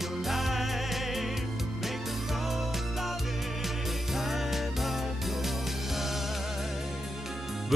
the most of it. Time of your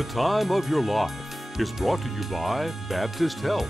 life. Time of Your Life is brought to you by Baptist Health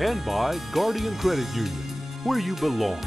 and by Guardian Credit Union, where you belong.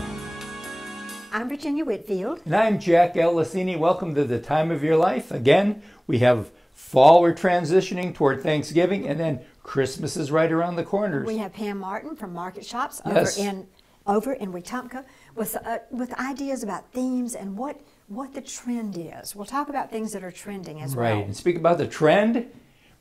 I'm Virginia Whitfield. And I'm Jack Galassini. Welcome to the time of your life. Again, we have fall, we're transitioning toward Thanksgiving, and then Christmas is right around the corners. We have Pam Martin from Market Shops Yes. over in over in Wetumpka with uh, with ideas about themes and what what the trend is. We'll talk about things that are trending as Right. well. And speak about the trend.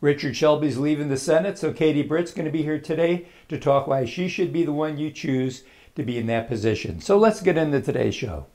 Richard Shelby's leaving the Senate, so Katie Britt's going to be here today to talk why she should be the one you choose to be in that position. So let's get into today's show.